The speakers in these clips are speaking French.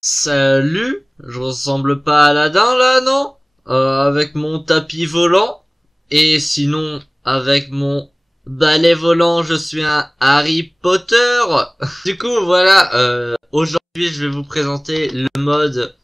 Salut, je ressemble pas à Aladdin là, non? Euh, Avec mon tapis volant. Et sinon, avec mon balai volant, je suis un Harry Potter. du coup, voilà, euh, aujourd'hui je vais vous présenter le mode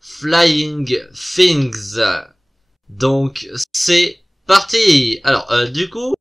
Flying Things. Donc, c'est parti Alors, euh, du coup,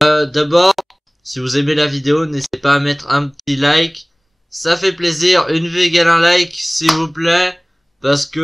d'abord, si vous aimez la vidéo, n'hésitez pas à mettre un petit like ça fait plaisir. Une vue égale un like, s'il vous plaît. Parce que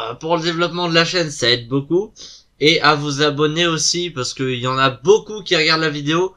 euh, pour le développement de la chaîne, ça aide beaucoup. Et à vous abonner aussi, parce qu'il y en a beaucoup qui regardent la vidéo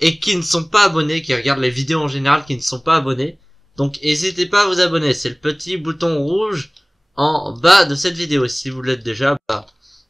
et qui ne sont pas abonnés, qui regardent les vidéos en général, qui ne sont pas abonnés. Donc n'hésitez pas à vous abonner. C'est le petit bouton rouge en bas de cette vidéo. Si vous l'êtes déjà, bah,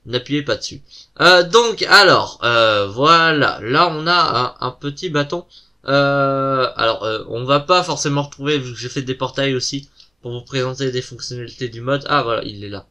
n'appuyez pas dessus. Euh, donc alors, euh, voilà. Là, on a un petit bâton. Euh, alors, euh, on va pas forcément retrouver, vu que j'ai fait des portails aussi, pour vous présenter des fonctionnalités du mode. Ah, voilà, il est là.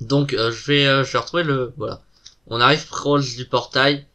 Donc, euh, je vais je vais retrouver le... Voilà. On arrive proche du portail.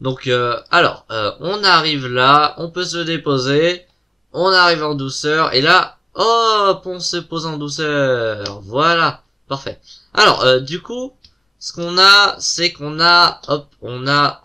Donc, alors, on arrive là, on peut se déposer, on arrive en douceur, et là, hop, on se pose en douceur. Voilà, parfait. Alors, du coup, ce qu'on a, c'est qu'on a, hop, on a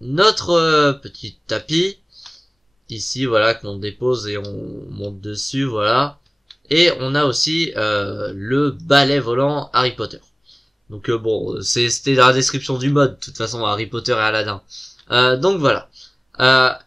notre petit tapis ici voilà qu'on dépose et on monte dessus voilà. Et on a aussi euh, le balai volant Harry Potter. Donc euh, bon c'était dans la description du mode de toute façon Harry Potter et Aladdin. Euh, donc voilà.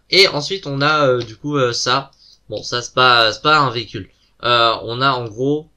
Et ensuite on a du coup ça. Bon ça c'est pas pas un véhicule. On a en gros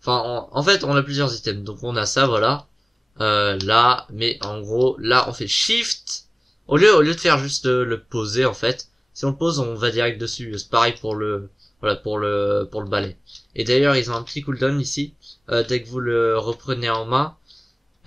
enfin en, fait on a plusieurs items. Donc on a ça voilà. Là mais en gros là on fait shift. Au lieu au lieu de faire juste le poser en fait si on le pose, on va direct dessus. C'est pareil pour le, voilà, pour le, pour le balai. Et d'ailleurs, ils ont un petit cooldown ici. Euh, dès que vous le reprenez en main,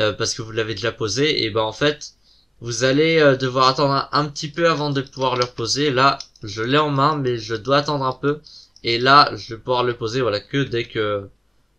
euh, parce que vous l'avez déjà posé, et ben en fait, vous allez euh, devoir attendre un, petit peu avant de pouvoir le reposer. Là, je l'ai en main, mais je dois attendre un peu. Et là, je vais pouvoir le poser, voilà, que dès que,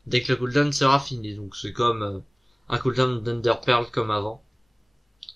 dès que le cooldown sera fini. Donc c'est comme un cooldown d'Under Pearl comme avant.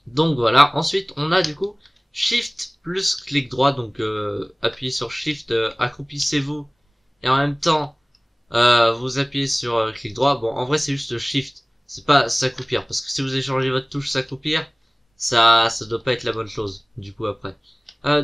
Donc voilà. Ensuite, on a du coup Shift plus clic droit, donc euh, appuyez sur Shift, euh, accroupissez-vous, et en même temps, euh, vous appuyez sur euh, clic droit. Bon, en vrai, c'est juste Shift, c'est pas s'accroupir, parce que si vous échangez votre touche s'accroupir, ça, ça doit pas être la bonne chose, du coup, après.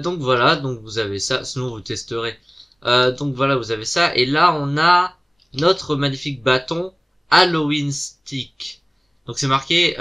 donc voilà, donc vous avez ça, sinon vous testerez. donc voilà, vous avez ça, et là, on a notre magnifique bâton Halloween Stick. Donc c'est marqué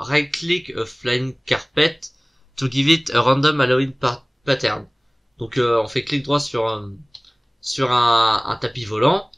right click flying carpet to give it a random Halloween pattern. Donc euh, on fait clic droit sur euh, sur un, un, tapis volant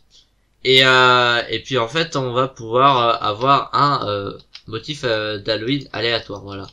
et euh, et puis en fait on va pouvoir avoir un motif d'Halloween aléatoire. Voilà.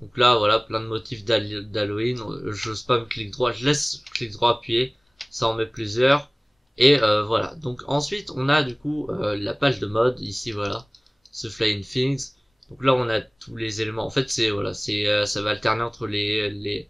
Donc là voilà plein de motifs d'Halloween. Je spam clic droit, je laisse clic droit appuyé, ça en met plusieurs. Et voilà. Donc ensuite on a du coup la page de mode ici voilà, ce Flying Things. Donc là, on a tous les éléments. En fait, c'est voilà, c'est euh, ça va alterner entre les les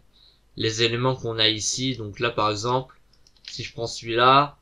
les éléments qu'on a ici. Donc là, par exemple, si je prends celui-là,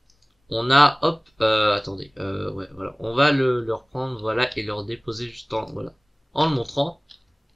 on a hop, euh, attendez, euh, ouais, voilà, on va le, le reprendre, voilà, et le redéposer juste en voilà, en le montrant.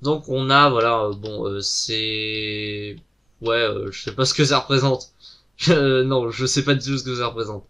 Donc on a voilà, bon, c'est ouais, je sais pas ce que ça représente. non, je sais pas du tout ce que ça représente.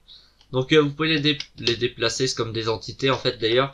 Donc vous pouvez les, les déplacer, comme des entités en fait d'ailleurs,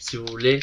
si vous voulez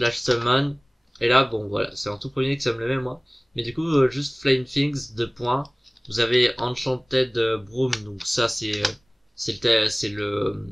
slash summon. Et là, bon, voilà, c'est en tout premier que ça me le met, moi. Mais du coup, euh, juste Flame Things, deux points. Vous avez Enchanted Broom, donc ça, c'est, euh, c'est le, c'est le,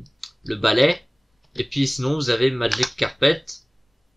le balai. Et puis, sinon, vous avez Magic Carpet,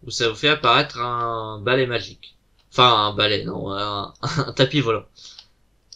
où ça vous fait apparaître un balai magique. Enfin, un balai, non, un, tapis volant.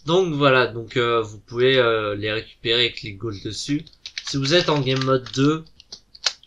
Donc voilà, donc euh, vous pouvez les récupérer et clic gauche dessus. Si vous êtes en game mode 2,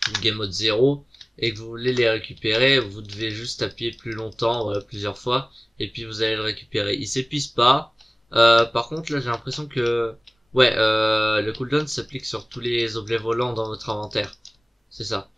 ou game mode 0, et que vous voulez les récupérer, vous devez juste appuyer plus longtemps, voilà, plusieurs fois, et puis vous allez le récupérer. Il s'épuise pas. Euh, par contre, là, j'ai l'impression que, ouais, euh, le cooldown s'applique sur tous les objets volants dans votre inventaire. C'est ça.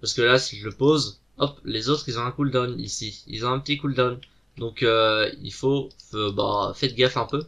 Parce que là, si je le pose, hop, les autres, ils ont un cooldown ici. Ils ont un petit cooldown. Donc, euh, il faut, bah, faites gaffe un peu.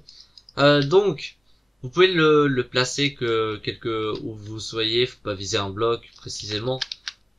Euh, donc, vous pouvez le, le placer que quelque où vous soyez, faut pas viser un bloc précisément.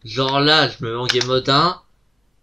Genre là, je me mets en mode 1,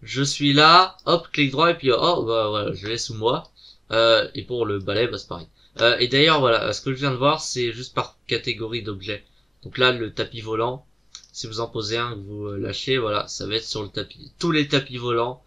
je suis là, hop, clic droit, et puis oh, bah voilà, je l'ai sous moi. Euh, et pour le balai, bah c'est pareil. Euh, et d'ailleurs, voilà, ce que je viens de voir, c'est juste par catégorie d'objets. Donc là, le tapis volant, si vous en posez un que vous euh, lâchez, voilà, ça va être sur le tapis. Tous les tapis volants,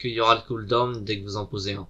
qu'il y aura le cooldown dès que vous en posez un.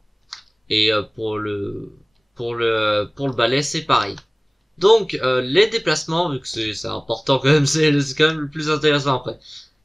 Et euh, pour le pour le pour le balai, c'est pareil. Donc euh, les déplacements, vu que c'est important quand même, c'est quand même le plus intéressant après.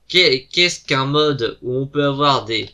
Qu'est-ce qu'un mode où on peut avoir des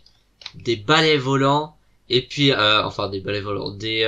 des balais volants et puis enfin des balais volants, des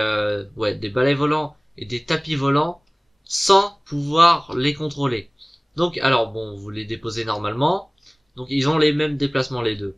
ouais des balais volants et des tapis volants sans pouvoir les contrôler. Donc, alors bon, vous les déposez normalement. Donc, ils ont les mêmes déplacements les deux.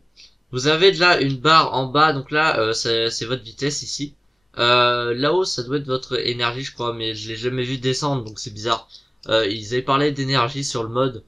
Vous avez là une barre en bas, donc là, euh, c'est votre vitesse ici. Euh, Là-haut, ça doit être votre énergie, je crois, mais je l'ai jamais vu descendre, donc c'est bizarre. Euh, ils avaient parlé d'énergie sur le mode.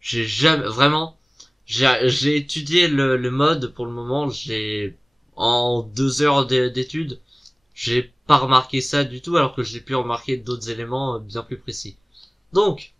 J'ai jamais, vraiment, j'ai étudié le, mode pour le moment. J'ai en deux heures d'études, j'ai pas remarqué ça du tout, alors que j'ai pu remarquer d'autres éléments euh, bien plus précis. Donc,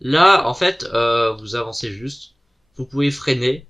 là, en fait, euh, vous avancez juste. Vous pouvez freiner.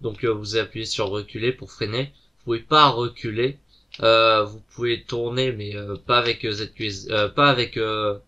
Donc, euh, vous appuyez sur reculer pour freiner. Vous pouvez pas reculer. Vous pouvez tourner, mais pas avec ZQS, pas avec. en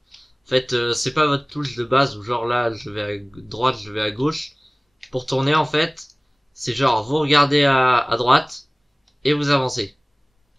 fait, c'est pas votre touche de base où genre là, je vais à droite, je vais à gauche. Pour tourner, en fait, c'est genre vous regardez à, droite et vous avancez.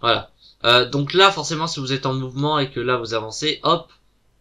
Voilà. Euh, donc là, forcément, si vous êtes en mouvement et que là vous avancez, hop,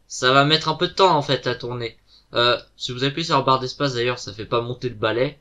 ça va mettre un peu de temps en fait à tourner. Euh, si vous appuyez sur barre d'espace d'ailleurs, ça fait pas monter le balai.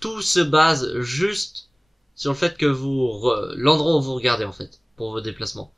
Tout se base juste sur le fait que vous l'endroit où vous regardez en fait pour vos déplacements.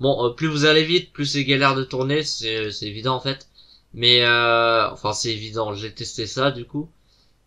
Bon, euh, plus vous allez vite, plus c'est galère de tourner, c'est évident en fait. Mais enfin c'est évident, j'ai testé ça du coup.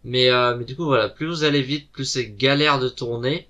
Mais mais du coup voilà, plus vous allez vite, plus c'est galère de tourner.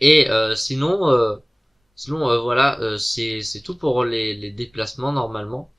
Et sinon Sinon, euh, voilà, euh, c'est tout pour les, les, déplacements normalement.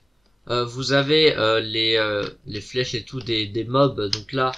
Euh, vous avez les, les flèches et tout des, des mobs. Donc là,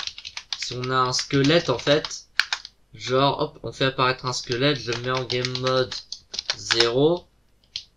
si on a un squelette en fait, genre, hop, on fait apparaître un squelette, je mets en game mode 0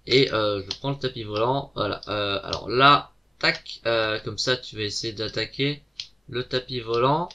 et je prends le tapis volant. Voilà. alors là, tac, comme ça, tu vas essayer d'attaquer le tapis volant.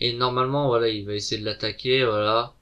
Et normalement, voilà, il va essayer de l'attaquer, voilà.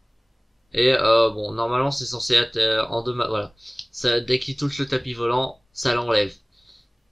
Et euh, bon, normalement c'est censé être euh, en deux voilà. Ça, dès qu'il touche le tapis volant, ça l'enlève.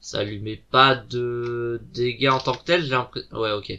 Ça lui met pas de dégâts en tant que tel, j'ai l'impression. Ouais, ok.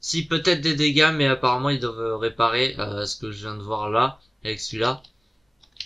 Si peut-être des dégâts, mais apparemment ils doivent réparer euh, ce que je viens de voir là avec celui-là.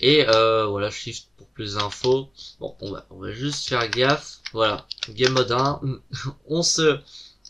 Et euh, voilà, shift pour plus d'infos. Bon, on va, on va juste faire gaffe. Voilà, game mode 1, on se,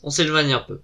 on s'éloigne un peu.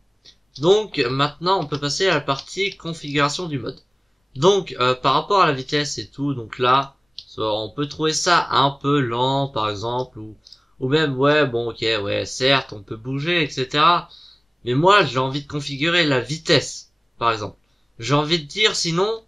Donc maintenant, on peut passer à la partie configuration du mode. Donc, euh, par rapport à la vitesse et tout, donc là, on peut trouver ça un peu lent, par exemple, ou, ou même, ouais, bon, ok, ouais, certes, on peut bouger, etc. Mais moi, j'ai envie de configurer la vitesse, par exemple. J'ai envie de dire, sinon,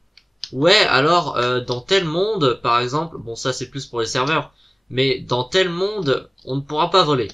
ouais, alors, euh, dans tel monde, par exemple, bon, ça c'est plus pour les serveurs, mais dans tel monde, on ne pourra pas voler.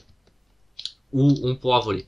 Ou on pourra voler.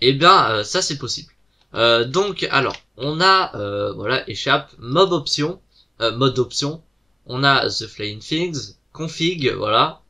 Eh bien, euh, ça c'est possible. Euh, donc, alors, on a, voilà, échappe, mob option, mode option, on a the flying things, config, voilà,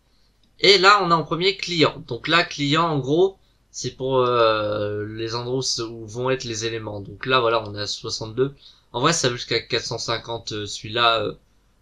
et là, on a en premier client. Donc là, client, en gros, c'est pour les endroits où vont être les éléments. Donc là, voilà, on a 62. En vrai, ça va jusqu'à 450, celui-là,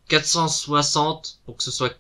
460 pour que ce soit,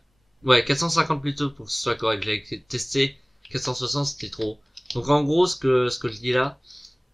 ouais, 450 plutôt pour que ce soit correct. J'ai testé 460, c'était trop. Donc en gros, ce que ce que je dis là,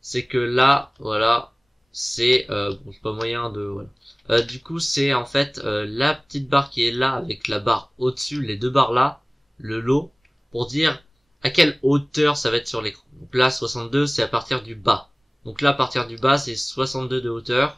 c'est que là, voilà, c'est euh, bon, pas moyen de voilà. Euh, du coup, c'est en fait euh, la petite barre qui est là avec la barre au-dessus, les deux barres là, le lot, pour dire à quelle hauteur ça va être sur l'écran? Donc là, 62, c'est à partir du bas. Donc là, à partir du bas, c'est 62 de hauteur.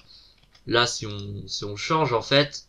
Là, si on si on change en fait,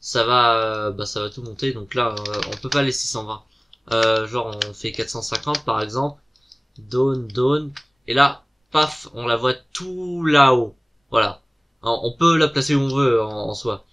ça va bah ça va tout monter. Donc là, on peut pas les 620. genre on fait 450 par exemple. Down, down. Et là, paf, on la voit tout là-haut. Voilà. On peut la placer où on veut en, soi.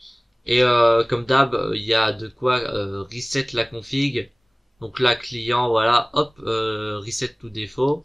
Et euh, comme d'hab, il y a de quoi euh, reset la config. Donc là, client, voilà, hop, euh, reset tout défaut.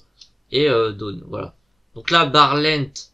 Et donne, voilà. Donc là, bar length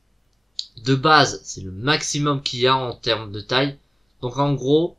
de base, c'est le maximum qu'il y a en termes de taille. Donc en gros,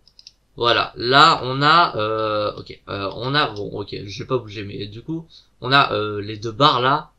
voilà, là on a, ok, on a, bon, ok, je vais pas bouger, mais du coup, on a les deux barres là,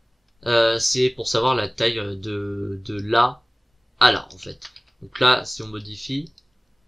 euh, c'est pour savoir la taille euh, de, de là à là en fait. Donc là, si on modifie,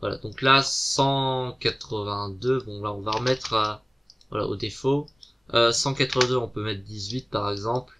voilà, donc là 182, bon là on va remettre à, voilà au défaut. Euh, 182, on peut mettre 18 par exemple.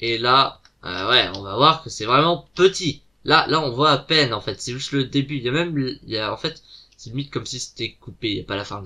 Et là, euh, ouais, on va voir que c'est vraiment petit. Là, là, on voit à peine en fait. C'est juste le début. Il y a même, il y a en fait, c'est limite comme si c'était coupé. Il y a pas la fin.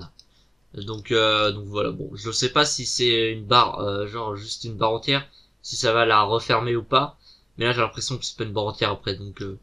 Donc, euh, donc voilà. Bon, je sais pas si c'est une barre, euh, genre juste une barre entière, si ça va la refermer ou pas. Mais là, j'ai l'impression que c'est pas une barre entière après. Donc, euh,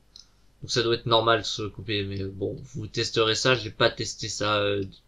donc ça doit être normal de se couper. Mais bon, vous testerez ça. J'ai pas testé ça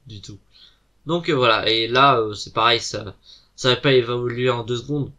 du tout. Donc voilà. Et là, c'est pareil. Ça, ça va pas évoluer en deux secondes.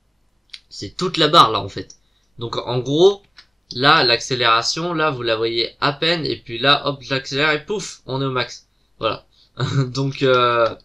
C'est toute la barre là en fait. Donc en gros, là l'accélération, là vous la voyez à peine et puis là hop j'accélère et pouf on est au max. Voilà. donc euh,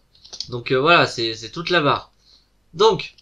donc euh, voilà c'est toute la barre. Donc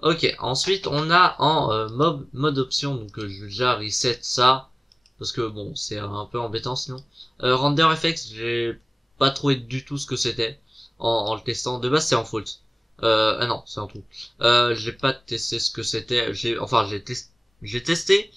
ok ensuite on a en euh, mode mode option donc je reset ça parce que bon c'est un peu embêtant sinon. render effects j'ai pas trouvé du tout ce que c'était en, en, le testant. De base c'est en faute. Euh, ah non, c'est un trou. Euh, j'ai pas testé ce que c'était. J'ai, enfin, j'ai testé, j'ai testé,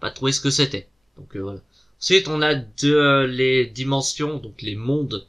pas trouvé ce que c'était. Donc euh, voilà. Ensuite, on a de, euh, les dimensions, donc les mondes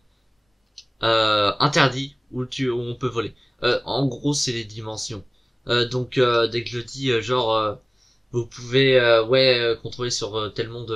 euh, interdits où tu, où on peut voler. Euh, en gros, c'est les dimensions. donc dès que je dis genre, vous pouvez ouais contrôler sur tel monde,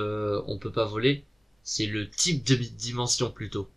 on peut pas voler. C'est le type de dimension plutôt.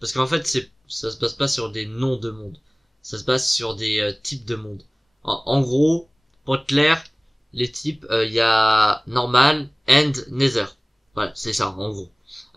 Parce qu'en fait, c'est ça se passe pas sur des noms de monde ça se base sur des euh, types de mondes. En, gros, pour être clair, les types, il euh, y a normal, end, nether. Voilà, c'est ça, en gros.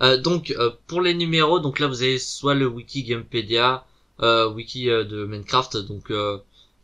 Euh, donc, pour les numéros, donc là, vous avez soit le wiki Gamepedia, wiki de Minecraft, donc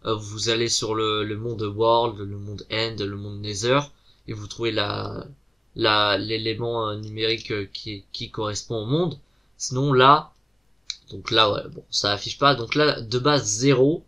vous allez sur le, le, monde world, le monde end, le monde nether, et vous trouvez la la l'élément numérique qui, qui correspond au monde. Sinon, là, donc là, ouais, bon, ça affiche pas. Donc là, de base 0,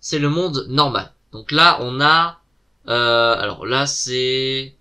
c'est le monde normal. Donc là, on a... Euh, alors là, c'est...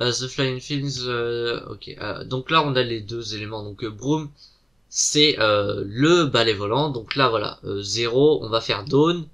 Euh, the Flying Things, euh, ok. donc là, on a les deux éléments. Donc Broom, c'est le balai volant. Donc là, voilà, 0, on va faire Dawn,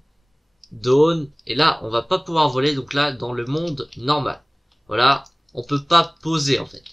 Dawn, et là, on va pas pouvoir voler. Donc là, dans le monde normal. Voilà, on peut pas poser en fait.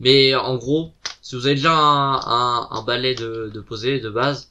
Mais en gros, si vous avez déjà un, un, balai de, de poser de base,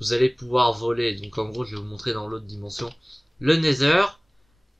vous allez pouvoir voler. Donc en gros, je vais vous montrer dans l'autre dimension le Nether,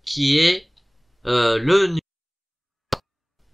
qui est euh, le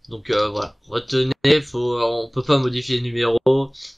donc euh, voilà, retenez, faut, on peut pas modifier le numéro,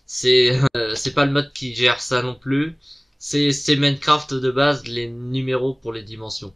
c'est euh, c'est pas le mode qui gère ça non plus, c'est c'est Minecraft de base les numéros pour les dimensions.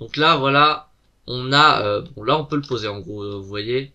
Donc là voilà, on a bon là on peut le poser en gros, vous voyez,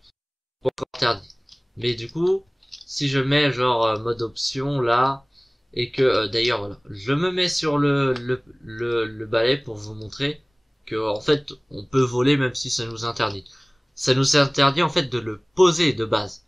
interdit. Mais du coup, si je mets genre euh, mode option là, et que euh, d'ailleurs je me mets sur le, le, le, le, balai pour vous montrer que en fait on peut voler même si ça nous interdit. Ça nous interdit en fait de le poser de base.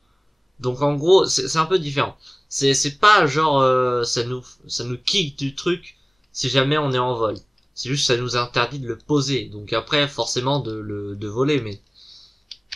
Donc en gros c'est un peu différent. C'est c'est pas genre euh, ça nous ça nous kick du truc si jamais on est en vol. C'est juste ça nous interdit de le poser. Donc après forcément de le de voler mais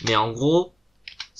mais en gros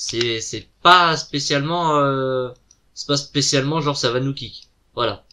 c'est c'est pas spécialement euh, c'est pas spécialement genre ça va nous kick. Voilà.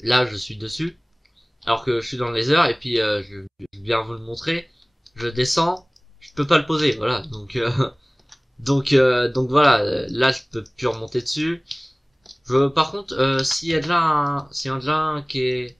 Là je suis dessus. Alors que je suis dans les heures et puis euh, je, je viens vous le montrer. Je descends. Je peux pas le poser. Voilà. Donc euh, donc euh, donc voilà. Là je peux plus remonter dessus. Je, par contre s'il y a déjà un s'il y a déjà un qui est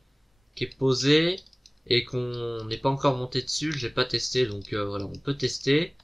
qui est posé et qu'on n'est pas encore monté dessus j'ai pas testé. Donc voilà. On peut tester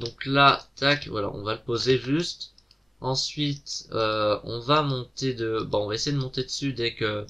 donc là, tac, voilà, on va le poser juste. Ensuite, euh, on va monter de... Bon, on va essayer de monter dessus dès que...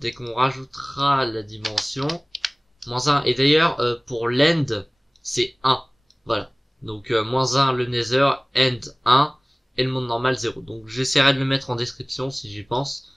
Dès qu'on rajoutera la dimension. Moins 1. Et d'ailleurs, euh, pour l'end, c'est 1. Voilà. Donc, euh, moins 1 le nether, end 1. Et le monde normal 0. Donc, j'essaierai de le mettre en description si j'y pense.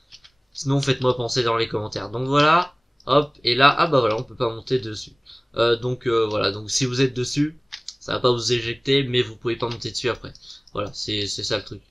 Sinon, faites-moi penser dans les commentaires. Donc voilà. Hop. Et là, ah bah voilà, on peut pas monter dessus. donc voilà. Donc, si vous êtes dessus, ça va pas vous éjecter, mais vous pouvez pas monter dessus après. Voilà, c'est ça le truc.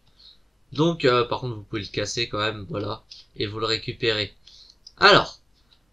Donc, euh, par contre, vous pouvez le casser quand même, voilà, et vous le récupérez. Alors,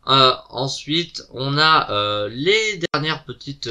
euh, ensuite, on a euh, les dernières petites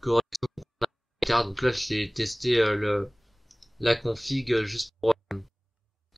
corrections qu'on a. Donc là, j'ai testé le la config juste pour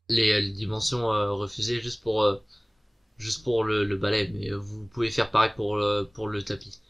les, les, dimensions refusées, juste pour juste pour le, le balai, mais vous pouvez faire pareil pour pour le tapis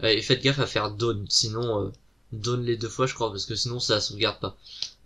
et faites gaffe à faire down, sinon euh, les deux fois je crois, parce que sinon ça sauvegarde pas.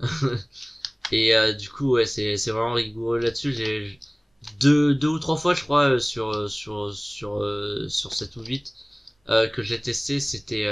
et euh, du coup ouais c'est vraiment rigoureux là-dessus. J'ai deux, deux ou trois fois, je crois, euh, sur euh, sur sur euh, sur 7 ou 8 euh, que j'ai testé, c'était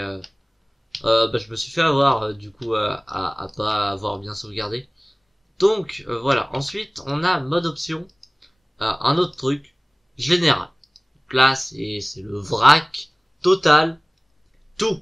bah, je me suis fait avoir du coup à, à pas avoir bien sauvegardé. Donc voilà. Ensuite, on a mode option, un autre truc général. Donc là, c'est le vrac total, tout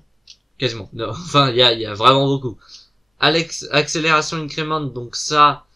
quasiment. Non, enfin, il y a y a vraiment beaucoup. Alex, accélération increment, donc ça,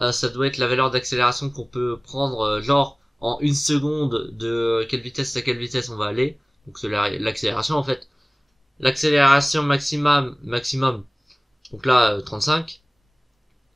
euh, ça doit être la valeur d'accélération qu'on peut prendre euh, genre en une seconde de quelle vitesse à quelle vitesse on va aller. Donc c'est la- l'accélération en fait. L'accélération maximum maximum. Donc là euh, 35.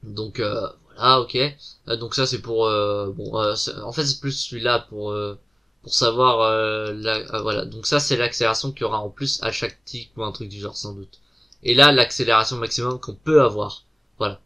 Donc euh, voilà, OK. Euh, donc ça c'est pour euh, bon euh, en fait c'est plus celui-là pour euh, pour savoir euh, la, euh, voilà. Donc ça c'est l'accélération qu'il y aura en plus à chaque tic ou un truc du genre sans doute. Et là l'accélération maximum qu'on peut avoir. Voilà.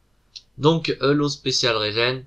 Donc Hello spécial régène.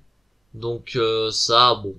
Donc euh, ça bon,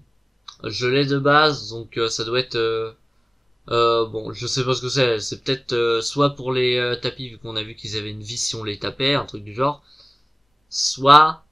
je l'ai de base donc euh, ça doit être euh, euh, bon, je sais pas ce que c'est, c'est peut-être euh, soit pour les euh, tapis vu qu'on a vu qu'ils avaient une vie si on les tapait, un truc du genre, soit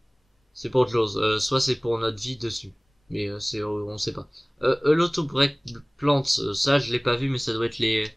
c'est pour autre chose, euh, soit c'est pour notre vie dessus. Mais euh, c'est euh, on sait pas. Euh, l'auto break plants, euh, ça je l'ai pas vu mais ça doit être les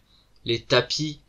les tapis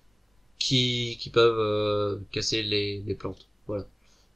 qui qui peuvent euh, casser les les plantes. Voilà.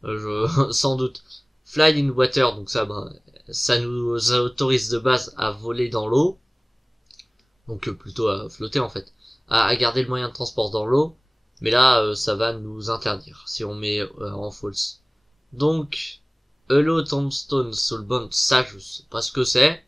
Euh, je sans doute. Fly in water, donc ça bah, ça nous autorise de base à voler dans l'eau. Donc euh, plutôt à flotter en fait. À, à garder le moyen de transport dans l'eau. Mais là, euh, ça va nous interdire si on met euh, en false. Donc, Hello Tombstone Soulbound, ça je sais pas ce que c'est.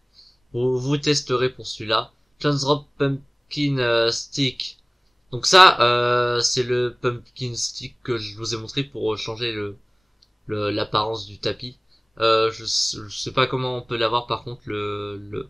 Vous, vous testerez pour celui-là. Drop Pumpkin euh, Stick. Donc ça, euh, c'est le Pumpkin Stick que je vous ai montré pour changer le l'apparence du tapis. Euh, je, je sais pas comment on peut l'avoir par contre le, le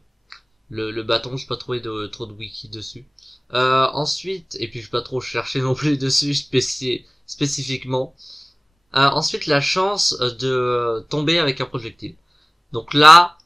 le, le bâton, j'ai pas trouvé de, trop de wiki dessus. Euh, ensuite, et puis je pas trop cherché non plus dessus spéci- spécifiquement. Euh, ensuite, la chance de tomber avec un projectile. Donc là,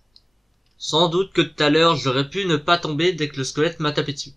sans doute que tout à l'heure, j'aurais pu ne pas tomber dès que le squelette m'a tapé dessus.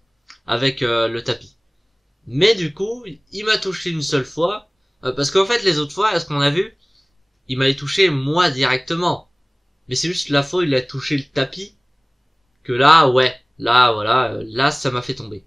Avec euh, le tapis. Mais du coup, il m'a touché une seule fois. euh, parce qu'en fait, les autres fois, ce qu'on a vu, il m'avait touché moi directement. Mais c'est juste la fois où il a touché le tapis que là, ouais, là, voilà, euh, là, ça m'a fait tomber.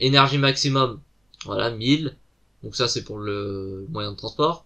Énergie maximum, voilà, 1000. Donc ça, c'est pour le moyen de transport.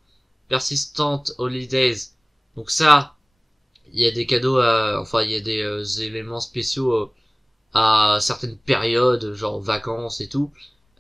Persistent Holidays. Donc ça, il y a des cadeaux, à, enfin, il y a des euh, éléments spéciaux euh, à certaines périodes, genre vacances et tout.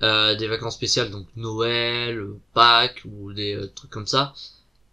Euh, des vacances spéciales, donc Noël, Pâques ou des euh, trucs comme ça.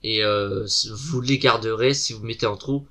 Et euh, vous les garderez si vous mettez en trou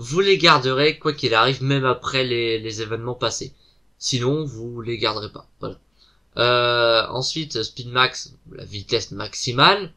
vous les garderez quoi qu'il arrive même après les, les événements passés. Sinon, vous les garderez pas. Voilà. Ensuite, speed max, la vitesse maximale.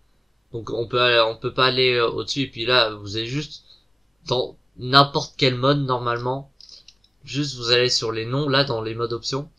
Donc on peut on peut pas aller euh, au-dessus et puis là vous avez juste dans n'importe quel mode normalement. Juste vous allez sur les noms là dans les modes options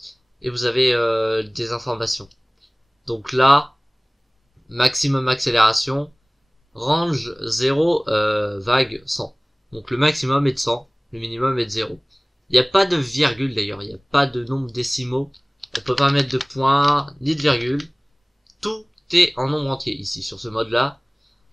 et vous avez euh, des informations. Donc là maximum accélération, range 0 euh, vague 100. Donc le maximum est de 100, le minimum est de 0. Il n'y a pas de virgule d'ailleurs, il n'y a pas de nombre décimaux. On peut pas mettre de points ni de virgule. Tout en nombre entier ici sur ce mode-là.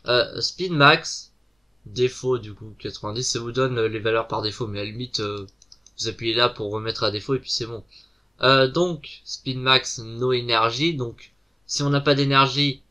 Euh, speed max, défaut du coup 90, ça vous donne euh, les valeurs par défaut, mais à la limite euh, vous appuyez là pour remettre à défaut et puis c'est bon. Donc speed max no énergie, donc si on n'a pas d'énergie,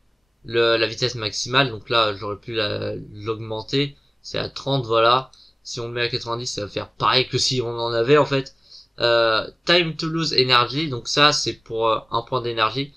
la vitesse maximale, donc là j'aurais pu la- l'augmenter, c'est à 30 voilà. Si on met à 90, ça va faire pareil que si on en avait en fait. Time to lose energy, donc ça c'est pour un point d'énergie.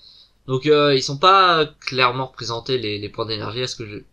Donc euh, ils sont pas clairement représentés les, points d'énergie à ce que j'ai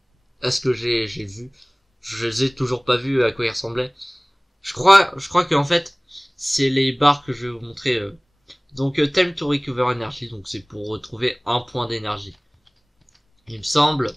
à ce que j'ai j'ai vu. Je les ai toujours pas vus à quoi ils ressemblaient. Je crois je crois qu'en fait c'est les barres que je vais vous montrer. euh. Donc euh, time to recover energy, donc c'est pour retrouver un point d'énergie. Il me semble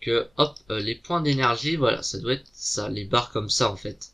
que hop euh, les points d'énergie voilà ça doit être ça les barres comme ça en fait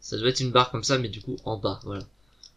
ça doit être une barre comme ça mais du coup en bas voilà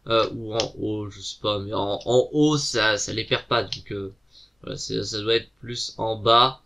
euh, ou en haut je sais pas mais en, en haut ça ça les perd pas donc euh, voilà ça doit être plus en bas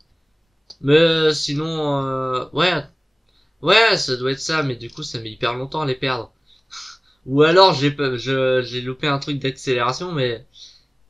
mais euh, sinon euh, ouais ouais ça doit être ça mais du coup ça met hyper longtemps à les perdre ou alors j'ai j'ai loupé un truc d'accélération mais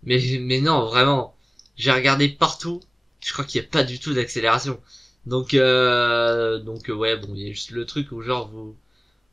mais mais non vraiment j'ai regardé partout je crois qu'il n'y a pas du tout d'accélération. Donc, euh, donc ouais, bon, il y a juste le truc où genre vous,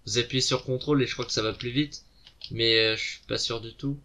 vous appuyez sur contrôle et je crois que ça va plus vite. Mais euh, je suis pas sûr du tout.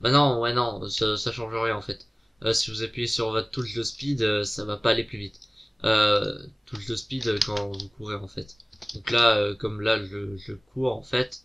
Bah non, ouais non, ça, ça change rien en fait. Euh, si vous appuyez sur votre touche de speed, euh, ça va pas aller plus vite. Euh, touche de speed quand vous courez en fait. Donc là, comme là je, je cours en fait,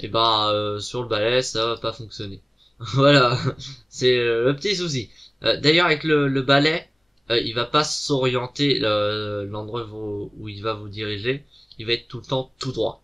et eh ben sur le balai ça va pas fonctionner. voilà, c'est le petit souci. D'ailleurs avec le, le balai, il va pas s'orienter l'endroit où, il va vous diriger. Il va être tout le temps tout droit.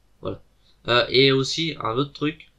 Voilà. et aussi un autre truc,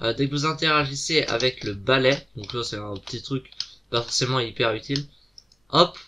dès que vous interagissez avec le balai, donc là c'est un petit truc pas forcément hyper utile. Hop,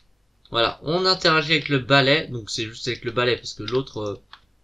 voilà, on interagit avec le balai, donc c'est juste avec le balai parce que l'autre,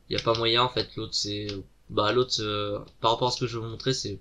il euh, y a pas moyen en fait. L'autre c'est, bah l'autre euh, par rapport à ce que je vais vous montrer, c'est,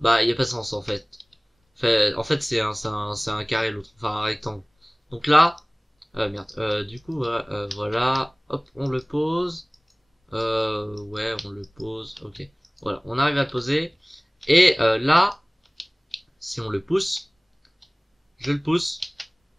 bah il y a pas de sens en fait. en fait c'est un, un, un carré l'autre, enfin un rectangle. Donc là, euh, merde, euh, du coup euh, voilà, hop, on le pose. Euh, ouais, on le pose, ok. Voilà, on arrive à le poser. Et là, si on le pousse, je le pousse,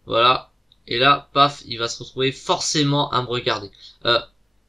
voilà, et là, paf, il va se retrouver forcément à me regarder. Euh,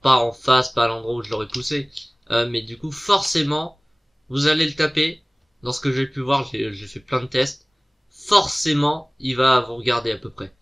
pas en face, pas à l'endroit où je l'aurais poussé, euh, mais du coup, forcément, vous allez le taper. Dans ce que j'ai pu voir, j'ai fait plein de tests. Forcément, il va vous regarder à peu près.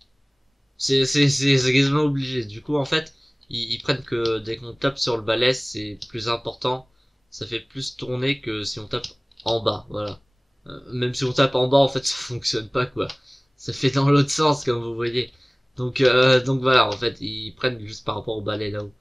C'est quasiment obligé. Du coup, en fait, ils, prennent que dès qu'on tape sur le balai, c'est plus important. Ça fait plus tourner que si on tape en bas, voilà. Euh, même si on tape en bas, en fait, ça fonctionne pas, quoi ça fait dans l'autre sens comme vous voyez. Donc euh, donc voilà, en fait, ils prennent juste par rapport au balai là-haut.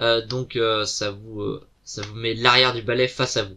Euh, donc euh, ça vous ça vous met l'arrière du balai face à vous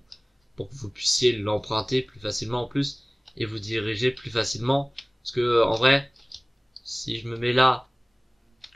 pour que vous puissiez l'emprunter plus facilement en plus et vous diriger plus facilement parce que en vrai, si je me mets là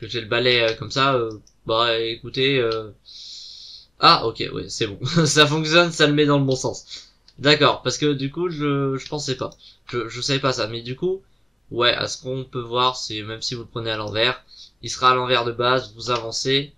que j'ai le balai comme ça, bah écoutez ah ok ouais c'est bon ça fonctionne ça le met dans le bon sens d'accord parce que du coup je je pensais pas je je savais pas ça mais du coup Ouais, à ce qu'on peut voir, c'est même si vous le prenez à l'envers, il sera à l'envers de base, vous avancez,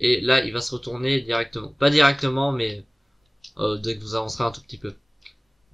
et là, il va se retourner directement. Pas directement, mais euh, dès que vous avancerez un tout petit peu.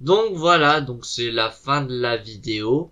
Donc voilà, donc c'est la fin de la vidéo.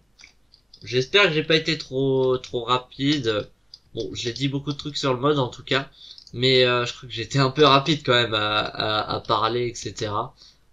J'espère que j'ai pas été trop trop rapide. Bon, j'ai dit beaucoup de trucs sur le mode en tout cas, mais euh, je crois que j'étais un peu rapide quand même à, à, parler, etc.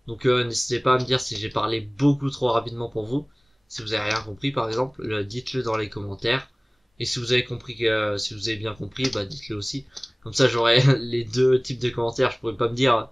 Donc euh, n'hésitez pas à me dire si j'ai parlé beaucoup trop rapidement pour vous. Si vous avez rien compris, par exemple, euh, dites-le dans les commentaires. Et si vous avez compris, que, si vous avez bien compris, bah dites-le aussi. Comme ça, j'aurai les deux types de commentaires. Je pourrais pas me dire,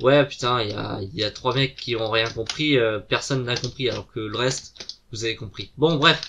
ouais, putain, il y a, y a trois mecs qui ont rien compris, euh, personne n'a compris, alors que le reste, vous avez compris. Bon, bref,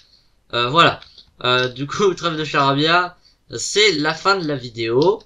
euh, du coup, trêve de charabia, c'est la fin de la vidéo.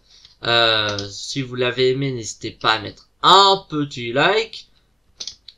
si vous l'avez aimé, n'hésitez pas à mettre un petit like.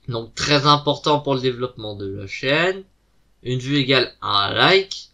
Donc très important pour le développement de la chaîne. Une vue égale un like.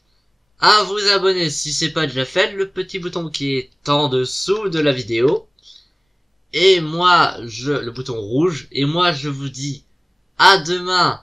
À vous abonner si c'est pas déjà fait, le petit bouton qui est en dessous de la vidéo. Et moi, je, le bouton rouge, et moi je vous dis à demain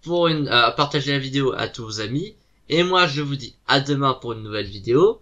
pour euh, partager la vidéo à tous vos amis. Et moi je vous dis à demain pour une nouvelle vidéo.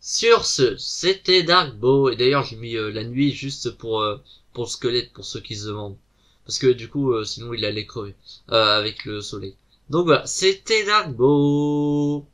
Sur ce, c'était Darkbo. Et d'ailleurs j'ai mis euh, la nuit juste pour, euh, pour le squelette, pour ceux qui se demandent. Parce que du coup, euh, sinon il allait crever avec le soleil. Donc voilà, c'était Dargo.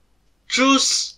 Tchuss